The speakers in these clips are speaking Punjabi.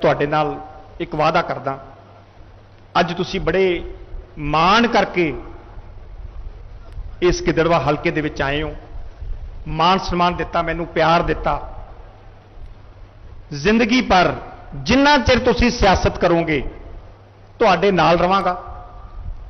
ਤੁਹਾਡੇ ਨਾਲ ਇੱਕ ਵਾਅਦਾ ਕਰਦਾ। ਅੱਜ ਤੁਸੀਂ ਬੜੇ ਮਾਣ ਕਰਕੇ ਇਸ ਗਿੱਦੜਵਾ ਹਲਕੇ ਦੇ ਵਿੱਚ ਆਏ ਹੋ। ਮਾਣ ਸਨਮਾਨ ਦਿੱਤਾ, ਮੈਨੂੰ ਪਿਆਰ ਦਿੱਤਾ। ਜ਼ਿੰਦਗੀ ਪਰ ਜਿੰਨਾ ਚਿਰ ਤੁਸੀਂ ਸਿਆਸਤ ਕਰੋਗੇ, ਤੁਹਾਡੇ ਨਾਲ ਰਵਾਂਗਾ।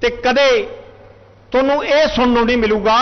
ਤੇ ਕਦੇ ਤੁਹਾਨੂੰ ਇਹ ਸੁਣਨ ਨੂੰ ਨਹੀਂ ਮਿਲੂਗਾ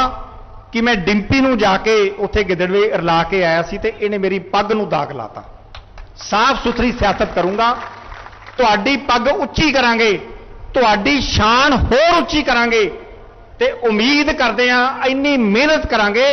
ਕਿ ਮੈਂ ਡਿੰਪੀ ਨੂੰ ਜਾ ਕੇ ਉੱਥੇ ਗਿੱਦੜਵੇ ਰਲਾ ਕੇ ਆਇਆ ਸੀ ਤੇ ਇਹਨੇ ਮੇਰੀ ਪੱਗ ਨੂੰ ਦਾਗ ਲਾਤਾ। ਸਾਫ਼ ਸੁਥਰੀ ਸਿਆਸਤ ਕਰੂੰਗਾ, ਤੁਹਾਡੀ ਪੱਗ ਉੱਚੀ ਕਰਾਂਗੇ, ਤੁਹਾਡੀ ਸ਼ਾਨ ਹੋਰ ਉੱਚੀ ਕਰਾਂਗੇ ਤੇ ਉਮੀਦ ਕਰਦੇ ਆ ਇੰਨੀ ਮਿਹਨਤ ਕਰਾਂਗੇ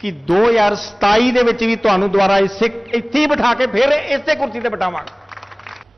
ਕਿ 2027 ਦੇ ਵਿੱਚ ਵੀ ਤੁਹਾਨੂੰ ਦੁਬਾਰਾ ਇਸੇ ਇੱਥੇ ਹੀ ਬਿਠਾ ਕੇ ਫਿਰ ਇਸੇ ਕੁਰਸੀ ਤੇ ਬਿਠਾਵਾਂਗੇ।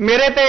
ਮੇਰੇ ਤੇ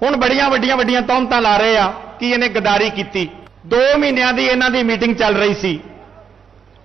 ਹੁਣ ਬੜੀਆਂ ਵੱਡੀਆਂ ਵੱਡੀਆਂ ਤੌਮਤਾਂ ਲਾ ਰਹੇ ਆ ਕਿ ਇਹਨੇ ਗਦਾਰੀ ਕੀਤੀ। 2 ਮਹੀਨਿਆਂ ਦੀ ਇਹਨਾਂ ਦੀ ਮੀਟਿੰਗ ਚੱਲ ਰਹੀ ਸੀ,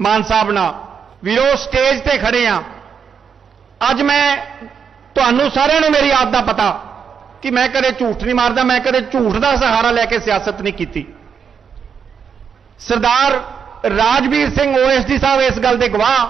ਮਾਨ ਸਾਹਿਬ ਨਾਲ। ਵੀਰੋ ਸਟੇਜ ਤੇ ਖੜੇ ਆ। ਅੱਜ ਮੈਂ ਤੁਹਾਨੂੰ ਸਾਰਿਆਂ ਨੂੰ ਮੇਰੀ ਆਪ ਦਾ ਪਤਾ ਕਿ ਮੈਂ ਕਦੇ ਝੂਠ ਨਹੀਂ ਮਾਰਦਾ, ਮੈਂ ਕਦੇ ਝੂਠ ਦਾ ਸਹਾਰਾ ਲੈ ਕੇ ਸਿਆਸਤ ਨਹੀਂ ਕੀਤੀ। ਸਰਦਾਰ ਰਾਜਵੀਰ ਸਿੰਘ ਓਐਸਡੀ ਸਾਹਿਬ ਇਸ ਗੱਲ ਦੇ ਗਵਾਹ।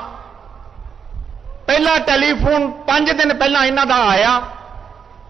ਪਹਿਲਾ ਟੈਲੀਫੋਨ 5 ਦਿਨ ਪਹਿਲਾਂ ਇਹਨਾਂ ਦਾ ਆਇਆ।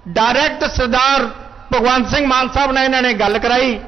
ਡਾਇਰੈਕਟ ਸਰਦਾਰ ਭਗਵੰਤ ਸਿੰਘ ਮਾਨ ਸਾਹਿਬ ਨਾਲ ਇਹਨਾਂ ਨੇ ਗੱਲ ਕਰਾਈ।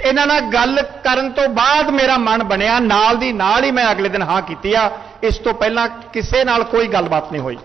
ਤੇ ਇਹਨਾਂ ਨਾਲ ਗੱਲ ਕਰਨ ਤੋਂ ਬਾਅਦ ਮੇਰਾ ਮਨ ਬਣਿਆ, ਨਾਲ ਦੀ ਨਾਲ ਹੀ ਮੈਂ ਅਗਲੇ ਦਿਨ ਹਾਂ ਕੀਤੀ ਆ। ਇਸ ਤੋਂ ਪਹਿਲਾਂ ਕਿਸੇ ਨਾਲ ਕੋਈ ਗੱਲਬਾਤ ਨਹੀਂ ਹੋਈ।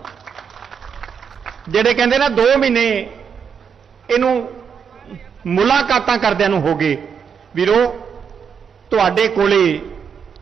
ਜਿਹੜੇ ਕਹਿੰਦੇ ਨਾ 2 ਮਹੀਨੇ ਇਹਨੂੰ ਮੁਲਾਕਾਤਾਂ ਕਰਦਿਆਂ ਨੂੰ ਹੋ ਗਏ। ਵੀਰੋ, ਤੁਹਾਡੇ ਕੋਲੇ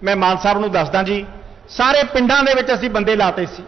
ਮੈਂ ਮਾਨ ਸਾਹਿਬ ਨੂੰ ਦੱਸਦਾ ਜੀ, ਸਾਰੇ ਪਿੰਡਾਂ ਦੇ ਵਿੱਚ ਅਸੀਂ ਬੰਦੇ ਲਾਤੇ ਸੀ।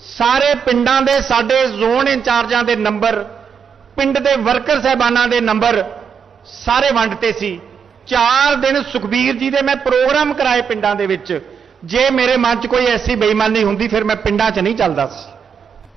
ਸਾਰੇ ਪਿੰਡਾਂ ਦੇ ਸਾਡੇ ਜ਼ੋਨ ਇੰਚਾਰਜਾਂ ਦੇ ਨੰਬਰ, ਪਿੰਡ ਦੇ ਵਰਕਰ ਸਹਿਬਾਨਾਂ ਦੇ ਨੰਬਰ ਸਾਰੇ ਵੰਡਤੇ ਸੀ। ਚਾਰ ਦਿਨ ਸੁਖਬੀਰ ਜੀ ਦੇ ਮੈਂ ਪ੍ਰੋਗਰਾਮ ਕਰਾਏ ਪਿੰਡਾਂ ਦੇ ਵਿੱਚ। ਜੇ ਮੇਰੇ ਮਨ 'ਚ ਕੋਈ ਐਸੀ ਬੇਈਮਾਨੀ ਹੁੰਦੀ, ਫਿਰ ਮੈਂ ਪਿੰਡਾਂ 'ਚ ਨਹੀਂ ਚੱਲਦਾ ਸੀ।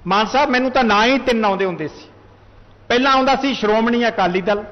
ਮਾਨ ਸਾਹਿਬ, ਮੈਨੂੰ ਤਾਂ ਨਾ ਹੀ ਤਿੰਨ ਆਉਂਦੇ ਹੁੰਦੇ ਸੀ। ਪਹਿਲਾਂ ਆਉਂਦਾ ਸੀ ਸ਼੍ਰੋਮਣੀ ਅਕਾਲੀ ਦਲ,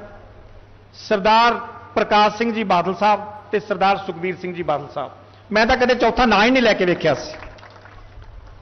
ਸਰਦਾਰ ਪ੍ਰਕਾਸ਼ ਸਿੰਘ ਜੀ ਬਾਦਲ ਸਾਹਿਬ ਤੇ ਸਰਦਾਰ ਸੁਖਬੀਰ ਸਿੰਘ ਜੀ ਬਾਦਲ ਸਾਹਿਬ। ਮੈਂ ਤਾਂ ਕਦੇ ਚੌਥਾ ਨਾਂ ਹੀ ਨਹੀਂ ਲੈ ਕੇ ਵੇਖਿਆ ਸੀ।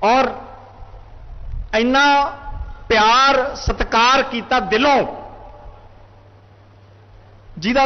ਔਰ ਇੰਨਾ ਪਿਆਰ, ਸਤਿਕਾਰ ਕੀਤਾ ਦਿਲੋਂ ਜਿਹਦਾ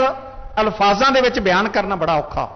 ਅਲਫਾਜ਼ਾਂ ਦੇ ਵਿੱਚ ਬਿਆਨ ਕਰਨਾ ਬੜਾ ਔਖਾ।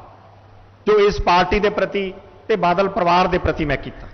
ਜੋ ਇਸ ਪਾਰਟੀ ਦੇ ਪ੍ਰਤੀ ਤੇ ਬਾਦਲ ਪਰਿਵਾਰ ਦੇ ਪ੍ਰਤੀ ਮੈਂ ਕੀਤਾ।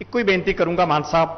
ਇੱਕੋ ਹੀ ਬੇਨਤੀ ਕਰੂੰਗਾ ਮਾਨ ਸਾਹਿਬ।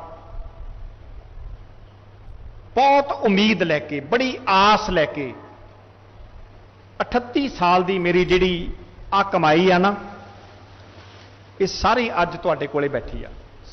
ਬਹੁਤ ਉਮੀਦ ਲੈ ਕੇ, ਬੜੀ ਆਸ ਲੈ ਕੇ 38 ਸਾਲ ਦੀ ਮੇਰੀ ਜਿਹੜੀ ਆ ਕਮਾਈ ਆ ਨਾ, ਇਹ ਸਾਰੀ ਅੱਜ ਤੁਹਾਡੇ ਕੋਲੇ ਬੈਠੀ ਆ।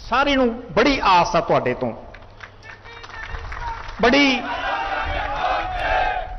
ਸਾਰੀ ਨੂੰ ਬੜੀ ਆਸ ਆ ਤੁਹਾਡੇ ਤੋਂ। ਬੜੀ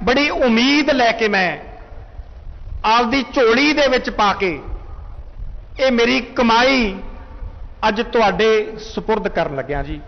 ਬੜੀ ਉਮੀਦ ਲੈ ਕੇ ਮੈਂ ਆਪਦੀ ਝੋਲੀ ਦੇ ਵਿੱਚ ਪਾ ਕੇ ਇਹ ਮੇਰੀ ਕਮਾਈ ਅੱਜ ਤੁਹਾਡੇ ਸਪੁਰਦ ਕਰਨ ਲੱਗਿਆ ਜੀ।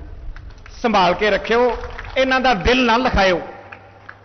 ਸੰਭਾਲ ਕੇ ਰੱਖਿਓ, ਇਹਨਾਂ ਦਾ ਦਿਲ ਨਾ ਲਖਾਇਓ।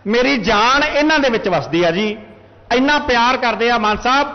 ਮੇਰੀ ਜਾਨ ਇਹਨਾਂ ਦੇ ਵਿੱਚ ਵਸਦੀ ਆ ਜੀ। ਇੰਨਾ ਪਿਆਰ ਕਰਦੇ ਆ ਮਾਨ ਸਾਹਿਬ,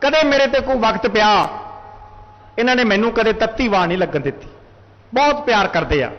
ਕਦੇ ਮੇਰੇ ਤੇ ਕੋਈ ਵਕਤ ਪਿਆ, ਇਹਨਾਂ ਨੇ ਮੈਨੂੰ ਕਦੇ ਤੱਤੀ ਵਾਹ ਨਹੀਂ ਲੱਗਣ ਦਿੱਤੀ। ਬਹੁਤ ਪਿਆਰ ਕਰਦੇ ਆ।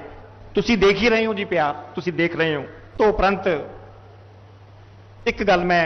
ਤੁਸੀਂ ਦੇਖ ਹੀ ਰਹੇ ਹੋ ਜੀ ਪਿਆਰ, ਤੁਸੀਂ ਦੇਖ ਰਹੇ ਹੋ। ਤੋਂ ਉਪਰੰਤ ਇੱਕ ਗੱਲ ਮੈਂ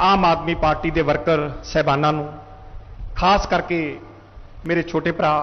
ਆਮ ਆਦਮੀ ਪਾਰਟੀ ਦੇ ਵਰਕਰ ਸਹਿਬਾਨਾਂ ਨੂੰ, ਖਾਸ ਕਰਕੇ ਮੇਰੇ ਛੋਟੇ ਭਰਾ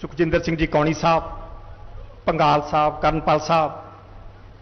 ਸੁਖਜਿੰਦਰ ਸਿੰਘ ਜੀ ਕੌਣੀ ਸਾਹਿਬ, ਪੰਗਾਲ ਸਾਹਿਬ, ਕਰਨਪਾਲ ਸਾਹਿਬ,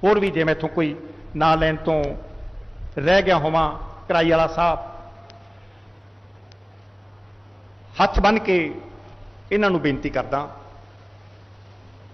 ਹੋਰ ਵੀ ਜੇ ਮੈਥੋਂ ਕੋਈ ਨਾਂ ਲੈਣ ਤੋਂ ਰਹਿ ਗਿਆ ਹੋਵਾਂ, ਕਰਾਈ ਵਾਲਾ ਸਾਹਿਬ, ਹੱਥ ਬੰਨ ਕੇ ਇਹਨਾਂ ਨੂੰ ਬੇਨਤੀ ਕਰਦਾ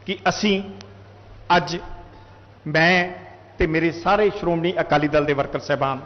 ਕਿ ਅਸੀਂ ਅੱਜ ਮੈਂ ਤੇ ਮੇਰੇ ਸਾਰੇ ਸ਼੍ਰੋਮਣੀ ਅਕਾਲੀ ਦਲ ਦੇ ਵਰਕਰ ਸਹਿਬਾਨ,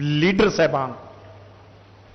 ਲੀਡਰ ਸਹਿਬਾਨ,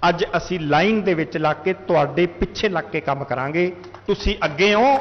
ਅੱਜ ਅਸੀਂ ਲਾਈਨ ਦੇ ਵਿੱਚ ਲੱਗ ਕੇ ਤੁਹਾਡੇ ਪਿੱਛੇ ਲੱਗ ਕੇ ਕੰਮ ਕਰਾਂਗੇ। ਤੁਸੀਂ ਅੱਗੇ ਹੋ,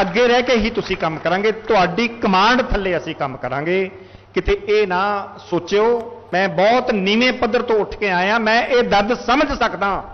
ਅੱਗੇ ਰਹਿ ਕੇ ਹੀ ਤੁਸੀਂ ਕੰਮ ਕਰਾਂਗੇ। ਤੁਹਾਡੀ ਕਮਾਂਡ ਥੱਲੇ ਅਸੀਂ ਕੰਮ ਕਰਾਂਗੇ। ਕਿਤੇ ਇਹ ਨਾ ਸੋਚਿਓ, ਮੈਂ ਬਹੁਤ ਨੀਵੇਂ ਪੱਧਰ ਤੋਂ ਉੱਠ ਕੇ ਆਇਆ। ਮੈਂ ਇਹ ਦਰਦ ਸਮਝ ਸਕਦਾ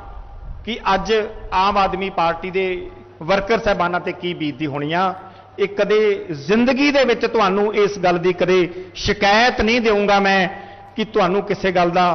ਕਿ ਅੱਜ ਆਮ ਆਦਮੀ ਪਾਰਟੀ ਦੇ ਵਰਕਰ ਸਹਿਬਾਨਾਂ ਤੇ ਕੀ ਬੀਤਦੀ ਹੋਣੀ ਆ? ਇਹ ਕਦੇ ਜ਼ਿੰਦਗੀ ਦੇ ਵਿੱਚ ਤੁਹਾਨੂੰ ਇਸ ਗੱਲ ਦੀ ਕਦੇ ਸ਼ਿਕਾਇਤ ਨਹੀਂ ਦੇਵਾਂਗਾ ਮੈਂ ਕਿ ਤੁਹਾਨੂੰ ਕਿਸੇ ਗੱਲ ਦਾ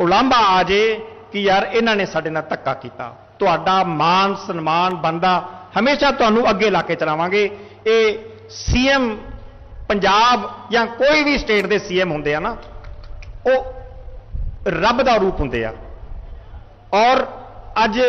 ਉਲਾਂਭਾ ਆ ਜੇ ਕਿ ਯਾਰ ਇਹਨਾਂ ਨੇ ਸਾਡੇ ਨਾਲ ਧੱਕਾ ਕੀਤਾ। ਤੁਹਾਡਾ ਮਾਨ ਸਨਮਾਨ ਬੰਦਾ ਹਮੇਸ਼ਾ ਤੁਹਾਨੂੰ ਅੱਗੇ ਲਾ ਕੇ ਚਲਾਵਾਂਗੇ। ਇਹ ਸੀਐਮ ਪੰਜਾਬ ਜਾਂ ਕੋਈ ਵੀ ਸਟੇਟ ਦੇ ਸੀਐਮ ਹੁੰਦੇ ਆ ਨਾ, ਉਹ ਰੱਬ ਦਾ ਰੂਪ ਹੁੰਦੇ ਆ। ਔਰ ਅੱਜ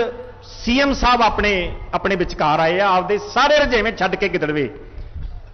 ਸੀਐਮ ਸਾਹਿਬ ਆਪਣੇ ਆਪਣੇ ਵਿਚਕਾਰ ਆਏ ਆ, ਆਪਦੇ ਸਾਰੇ ਰਜੇਵੇਂ ਛੱਡ ਕੇ ਗਿੱਦੜਵੇ।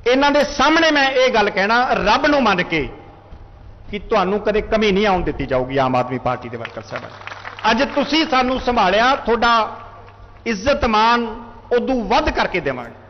ਇਹਨਾਂ ਦੇ ਸਾਹਮਣੇ ਮੈਂ ਇਹ ਗੱਲ ਕਹਿਣਾ, ਰੱਬ ਨੂੰ ਮੰਨ ਕੇ ਕਿ ਤੁਹਾਨੂੰ ਕਦੇ ਕਮੀ ਨਹੀਂ ਆਉਣ ਦਿੱਤੀ ਜਾਊਗੀ ਆਮ ਆਦਮੀ ਪਾਰਟੀ ਦੇ ਵਰਕਰ ਸਾਹਿਬ ਅੱਜ ਤੁਸੀਂ ਸਾਨੂੰ ਸੰਭਾਲਿਆ, ਤੁਹਾਡਾ ਇੱਜ਼ਤ ਮਾਨ ਉਦੋਂ ਵੱਧ ਕਰਕੇ ਦੇਵਾਂਗੇ।